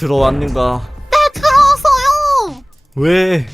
들어왔는가? 네 들어왔어요. 왜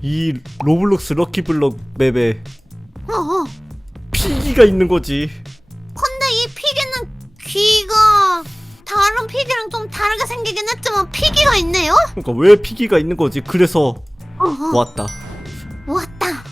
이 로블록스 럭키블럭 맵에 어, 어. 피기가 있는 거지? 근데 이 피기는 귀가 다른 피기랑 좀 다르게 생기긴 했지만 피기가 있네요. 그러니까 왜 피기가 있는 거지? 그래서 어, 어. 왔다. 왔다.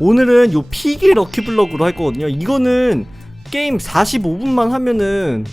오늘은 요 피기 럭키블럭으로 할 거거든요. 이거는 게임 45분만 하면은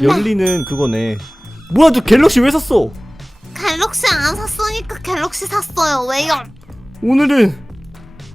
열리는 그거네. 뭐야, 너 갤럭시 왜 샀어? 갤럭시 안 샀으니까 갤럭시 샀어요. 왜요? 오늘은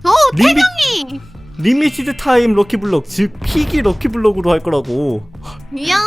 어 태경이. 리미티드 타임 럭키블럭, 즉 피기 럭키블럭으로 할 거라고. 이야.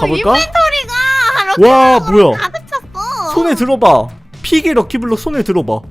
가볼까? 인벤토리가 와, 뭐야? 가득 찼어. 손에 들어봐. 피기 럭키블럭 손에 들어봐. 오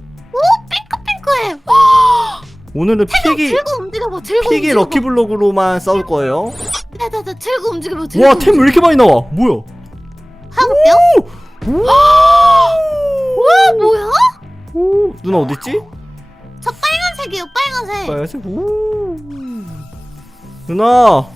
핑크핑크해. 오늘은 피기 들고 움직여봐. 들고 피기 움직여봐. 럭키블럭으로만 싸울 거예요. 네네네 들고 움직여봐. 들고 와, 템 왜 이렇게 많이 나와? 뭐야? 해볼게요. 와 뭐야? 오, 누나 어딨지? 저 빨간색이에요. 빨간색. 빨간색. 오. 누나.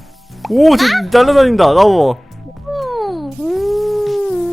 오, 저 날라다닌다. 나와. 오.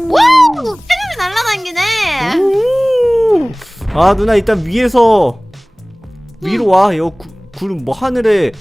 와우 태경이 날라다니네. 오. 아, 누나 일단 위에서 위로 와. 여 구, 구름 뭐 하늘에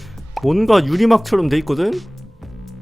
뭔가 유리막처럼 돼 있거든.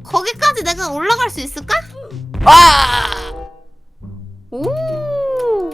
거기까지 내가 올라갈 수 있을까? 아! 오.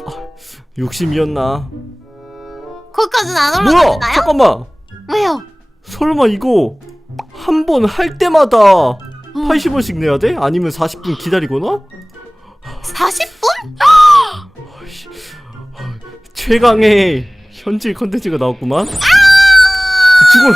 욕심이었나? 거기까지는 안 뭐야? 올라가나요? 잠깐만. 왜요? 설마 이거 한 번 할 때마다 어. 80원씩 내야 돼? 아니면 40분 기다리거나? 40분? 최강의 현질 컨텐츠가 나왔구만. 죽음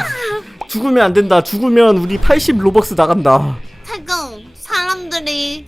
죽으면 안 된다. 죽으면 우리 80 로벅스 나간다. 태경 사람들이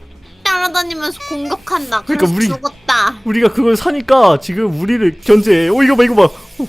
따라다니면서 공격한다. 그러니까 그래서 우리- 죽었다. 우리가 그걸 사니까 지금 우리를 견제해. 어 이거 봐 이거 봐. 어,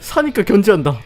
사니까 견제한다.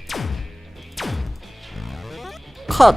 컷.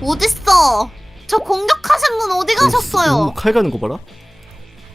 어딨어? 저 공격하신 분 어디 오, 가셨어요? 칼 가는 거 봐라.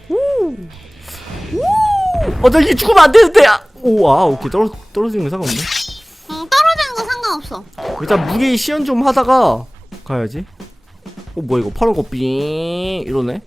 오. 오. 어, 나 이게 죽으면 안 되는데. 아. 오, 아, 오케이. 떨어 떨어지는 거 상관없네. 응, 떨어지는 거 상관없어. 일단 무게 시연 좀 하다가 가야지. 어 뭐야 이거 파란 거 삥 이러네.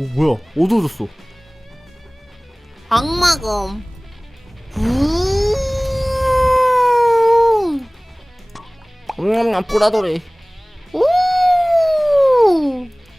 오 뭐야 어두워졌어. 악마검. 우. 음 보라돌이 오.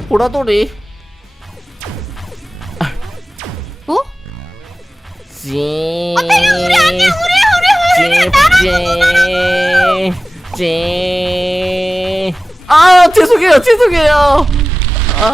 보라돌이. 어? 찡. 우리 아니야 우리 우리 우리 찡. 찡. 아 죄송해요 죄송해요. 아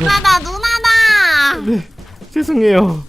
누나다 누나다. 네, 죄송해요.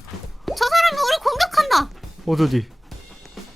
저 사람이 우리 공격한다. 어디?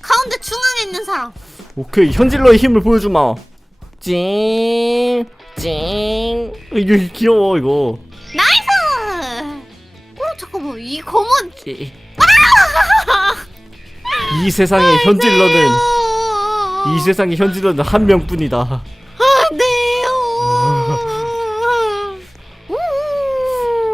가운데 중앙에 있는 사람. 오케이 현질러의 힘을 보여주마 찡, 찡 이거 귀여워 이거 나이스. 어 잠깐만 이 검은. 찡. 이 세상의 현질러는 이 세상의 현질러는 한 명뿐이다 네요.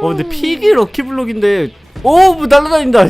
어 근데 피기 럭키블럭인데 오뭐 날라다닌다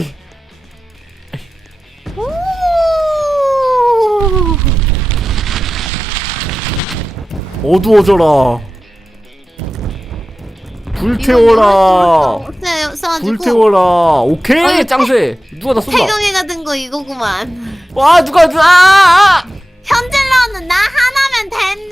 어두워져라 불태워라 불태워라 오케이 아니, 짱세 누가 나 쏜다 태경이가 든거 이거구만. 와 누가 아, 아! 현질러는 나 하나면 된다.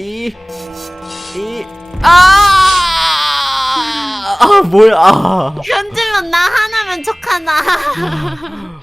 이, 이, 아! 아, 뭐야, 아. 현질러 나 하나면 척하나.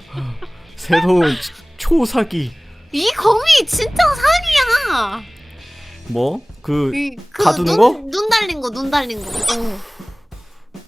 새로운 초- 초사기. 이 검이 진짜 사기야. 뭐? 그, 이, 그 가두는 눈, 거? 눈 달린 거, 눈 달린 거. 어.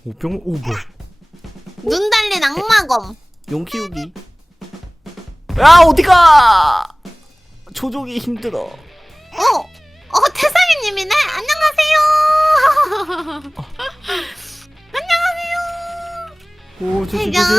오 병, 오, 뭐야. 눈 달린 악마검. 용 키우기. 야, 어디가! 조종이 힘들어. 어, 어 태상이님이네. 안녕하세요. 오, 조심, 태경. 조심.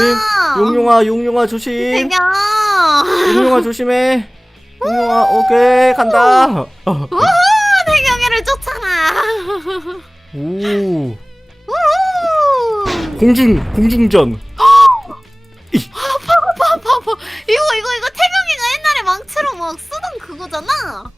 용용아, 용용아, 조심. 태경. 용용아, 조심해. 용용아, 오케이, 간다. 어, 우 태경이를 쫓아라. 오, 우. 공중, 공중전. 봐봐, 봐봐. 이거 이거 이거 태경이가 옛날에 망치로 막 쓰던 그거잖아.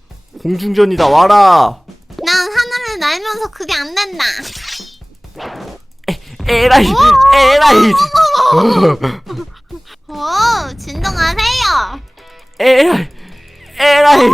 공중전이다, 와라. 난 하늘을 잘 날면서 그게 안 된다. 에라이 에라이 오, 진정하세요. 에라이 에라이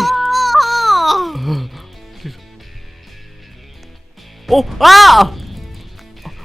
오, 어, 아!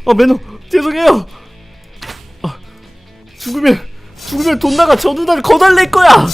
아, 매너, 죄송해요. 아, 죽으면, 죽으면 돈 나가 저 누나를 거달릴 거야!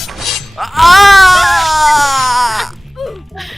아!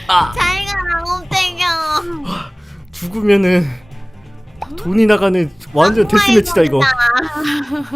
아! 잘 가라, 곰탱이야. 죽으면은, 돈이 나가는 완전 데스매치다, 이거.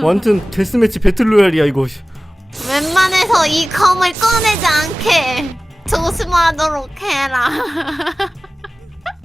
완전 데스매치 배틀로얄이야, 이거. 웬만해서 이 검을 꺼내지 않게 조심하도록 해라.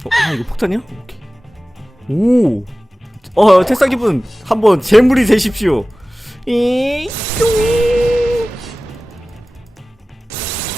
어, 아, 이거 폭탄이야? 오케이. 오! 어, 태사 기분 한번 재물이 되십시오. 이, 뿅!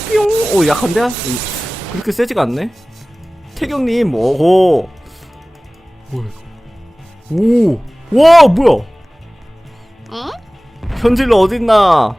뿅! 오, 약한데? 이, 그렇게 세지가 않네? 태경님, 오호! 뭐야, 이거. 오! 와, 뭐야! 응? 현질러 어딨나?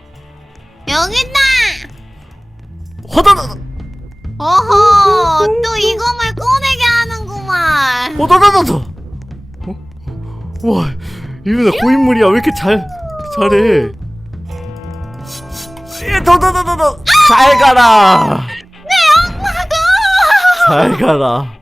여기 있다. 허다다다! 어허, 또 이검을 꺼내게 하는구만. 허다다다다! 어? 와, 이누나 고인물이야. 왜 이렇게 잘, 잘해? 예, 더더더더더! 잘 가라! 잘 가라.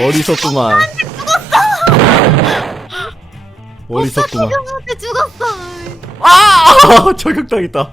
어리석구만. 어리석구만. 태경한테 죽었어. 아! 저격당했다.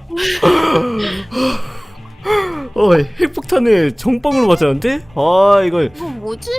어, 핵폭탄을 정방으로 맞았는데? 아, 이거 이거 뭐지?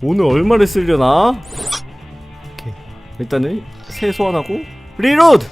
오늘 얼마를 쓰려나? 오케이. 일단은 새 소환하고 리로드.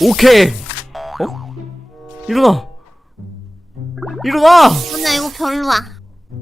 오케이. 어? 일어나. 일어나. 근데 이거 별로야.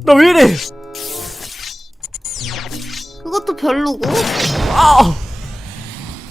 나 왜 이래? 그것도 별로고. 아!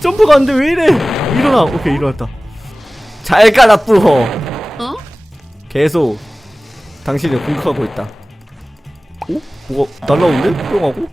점프가 안 돼. 왜 이래? 일어나. 오케이, 일어났다. 잘 가라, 뿌허. 어? 계속 당신을 공격하고 있다. 오? 뭐가 날라오는데? 뿅하고?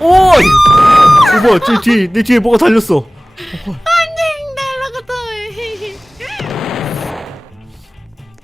오! 오! 어, 뭐야, 뒤, 뒤, 내 뒤에 뭐가 달렸어. 안돼,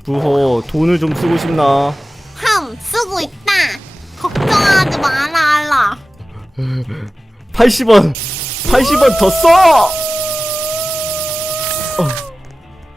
부허, 돈을 좀 쓰고 싶나? 함, 쓰고 있다. 걱정하지 마라, 알라. 80원! 80원 더 써! 어.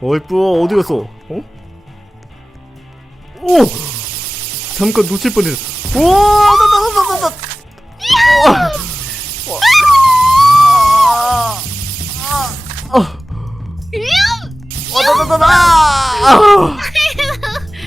어이, 뿌어, 어디 갔어? 어? 오! 잠깐 놓칠 뻔했어. 오! 나, 나, 나, 나, 나, 나. 와. 아. 아. 와, 나, 나, 나, 나. 아.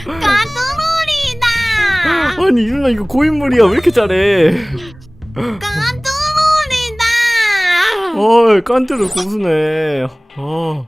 까뚜루리다. 아니, 이누나 이거 고인물이야. 왜 이렇게 잘해? 까뚜루리다. 어이 깐트를 고수네 아. 어?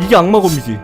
이게 악마검이지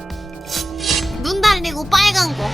눈 달리고 빨간 거.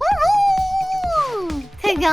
우후! 태경.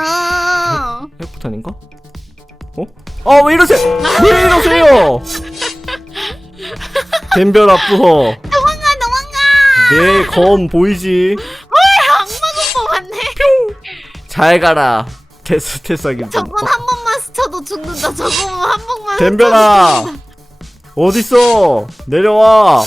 핵폭탄인가? 어? 아 왜 이러세요 왜 이러세요 댐벼라 도망가. 내 검 보이지 악마가 뽑았네. 잘 가라 테스 테스하기 저건 한 번만 스쳐도 죽는다. 저건 한 번만. 댐벼라 어딨어 내려와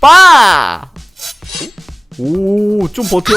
빠! 오 좀 버텨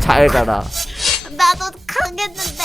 잘 가라 스쳐도 나도 가겠는데.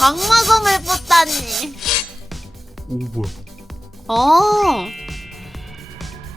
악마검을 뽑다니. 오 뭐야 어.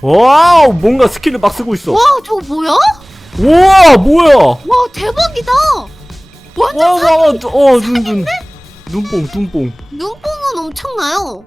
와우 뭔가 스킬을 막 쓰고 있어 와, 저거 뭐야? 우와 뭐야 와, 대박이다. 완전 와와와 어 눈눈 눈뽕 눈뽕 눈뽕은 엄청나요.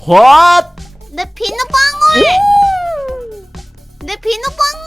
왓내 비누방울. 내 비누방울.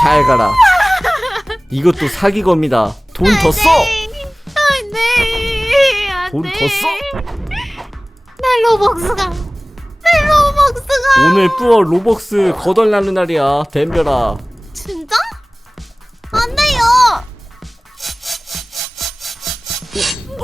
잘 가라 이것도 사기검이다 돈 더 써! 안돼. 돈더 써! 내 로벅스가. 내 로벅스가. 오늘 뿌어 로벅스 거덜나는 날이야 댐벼라 진짜? 안 돼요.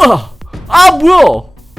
아! 아 뭐야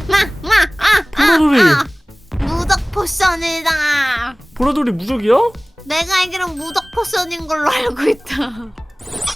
마, 마, 아. 아, 아. 무적 포션이다. 보라돌이 무적이야? 내가 알기론 무적 포션인 걸로 알고 있다.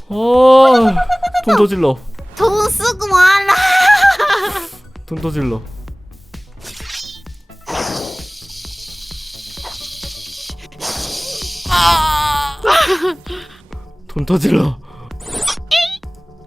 아돈 더 질러 돈 쓰고 말라. 돈 더 질러 돈 더 질러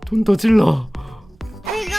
돈 더 질러 이거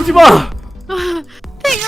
오지마 이거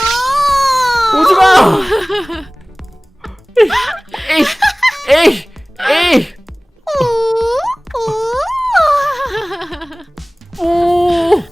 오지 마 에이 에이 에이 오!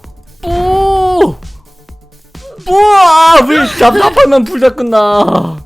오! 우와! 왜 답답하면 불다 끝나?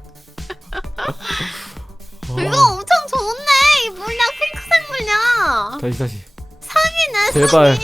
제발.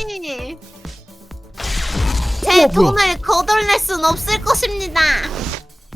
제 우와, 뭐야. 돈을 거덜낼 순 없을 것입니다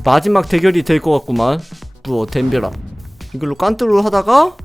마지막 대결이 될 것 같구만. 부어 댐벼라. 이걸로 깐뚜루 하다가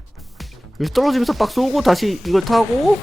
여기 떨어지면서 빡 쏘고 다시 이걸 타고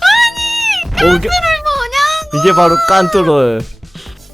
아니! 어, 이게, 뭐냐고 이게 바로 깐뚜루.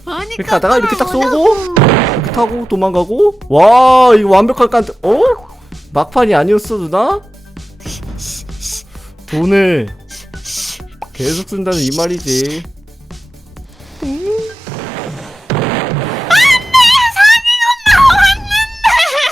아니 이렇게 하다가 이렇게 딱 쏘고 뭐냐고. 이렇게 타고 도망가고 와 이거 완벽한 깐뚜 어? 막판이 아니었어 누나? 돈을 계속 쓴다는 이 말이지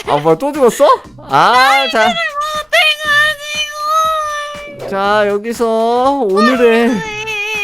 아 뭐야 또 죽었어? 아 자 자 여기서 오늘의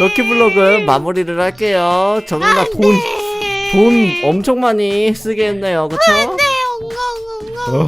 럭키블럭은 마무리를 할게요 정말 돈돈 엄청 많이 쓰게 했네요 그쵸? 네,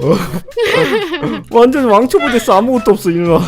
엉엉엉엉. 완전 왕초보 됐어. 아무것도 없어 이누나.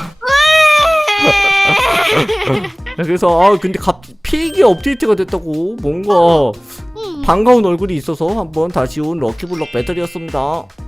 그래서 아 근데 갑 피기 업데이트가 됐다고. 뭔가 음, 반가운 얼굴이 있어서 한번 다시 온 럭키블럭 배틀이었습니다.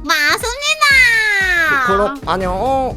맞습니다. 그럼 안녕